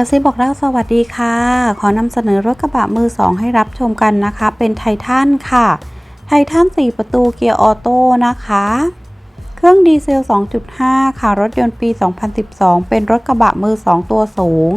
ระซิบบอกเล่าสวัสดีค่ะ ขอนำเสนอรถกระบะมือสองให้รับชมกันนะคะ เป็นไททันค่ะ ไททัน4 ประตูเกียร์ออโต้นะคะ เครื่องดีเซล 2.5 ค่ะ รถยนต์ปี 2012 เป็นรถกระบะมือ2ตัวสูง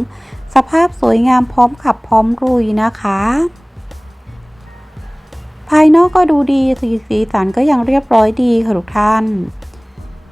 สภาพสวยงามพร้อมขับพร้อมรุยนะคะ ภายนอกก็ดูดีสีสีสันก็ยังเรียบร้อยดีค่ะทุกท่าน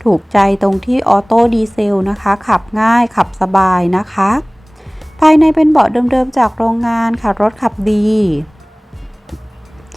ถูกใจตรงที่ออโต้ดีเซลนะคะ ขับง่ายขับสบายนะคะ ภายในเป็นเบาะเดิมๆจากโรงงานค่ะ รถขับดี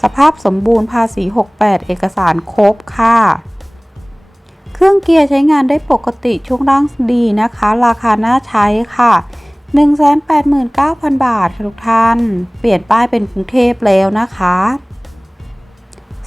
สภาพสมบูรณ์ภาษี 68 เอกสารครบค่ะ เครื่องเกียร์ใช้งานได้ปกติช่วงล่างดีนะคะ ราคาน่าใช้ค่ะ 189,000 บาทค่ะทุกท่าน เปลี่ยนป้ายเป็นกรุงเทพแล้วนะคะ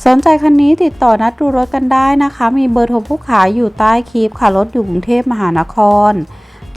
สนใจคันนี้ติดต่อนัดดูรถกันได้นะคะ มีเบอร์โทรผู้ขายอยู่ใต้คลิปค่ะ รถอยู่กรุงเทพมหานคร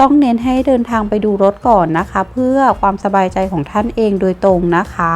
ต้องเน้นให้เดินทางไปดูรถก่อนนะคะ เพื่อความสบายใจของท่านเองโดยตรงนะคะ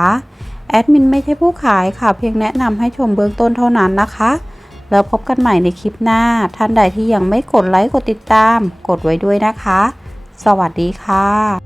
แอดมินไม่ใช่ผู้ขายค่ะ เพียงแนะนำให้ชมเบื้องต้นเท่านั้นนะคะ แล้วพบกันใหม่ในคลิปหน้า ท่านใดที่ยังไม่กดไลค์กดติดตาม กดไว้ด้วยนะคะ สวัสดีค่ะ